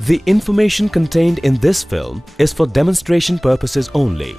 The information contained in this film is for demonstration purposes only.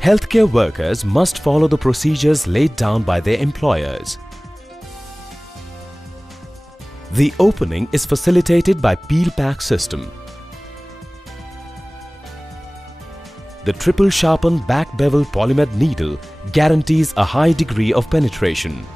Healthcare workers must follow the procedures laid down by their employers. The opening is facilitated by peel pack system. The triple sharpened back bevel polymed needle guarantees a high degree of penetration.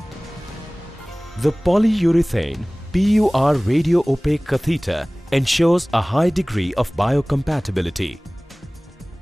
The polyurethane PUR radio opaque catheter ensures a high degree of biocompatibility.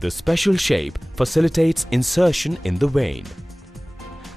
The special shape facilitates insertion in the vein.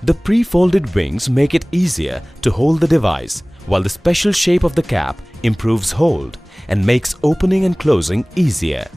The pre-folded wings make it easier to hold the device while the special shape of the cap improves hold and makes opening and closing easier.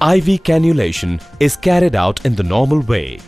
IV cannulation is carried out in the normal way.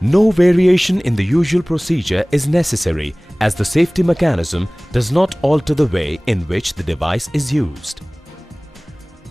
No variation in the usual procedure is necessary as the safety mechanism does not alter the way in which the device is used.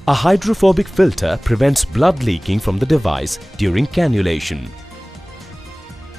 A hydrophobic filter prevents blood leaking from the device during cannulation.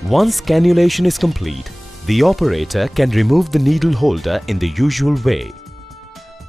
Once cannulation is complete, the operator can remove the needle holder in the usual way.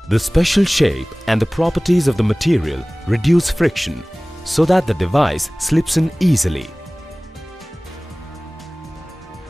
The special shape and the properties of the material reduce friction so that the device slips in easily.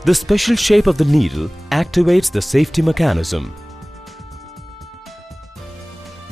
The special shape of the needle activates the safety mechanism.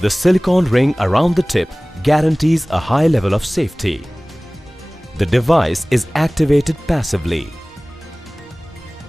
The silicone ring around the tip guarantees a high level of safety. The device is activated passively.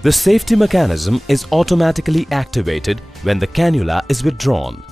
The safety mechanism is automatically activated when the cannula is withdrawn.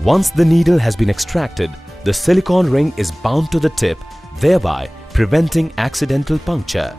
Once the needle has been extracted, the silicone ring is bound to the tip, thereby preventing accidental puncture.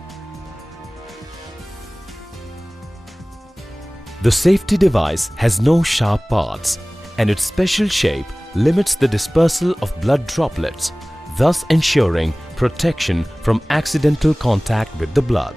The safety device has no sharp parts and its special shape limits the dispersal of blood droplets, thus ensuring protection from accidental contact with the blood.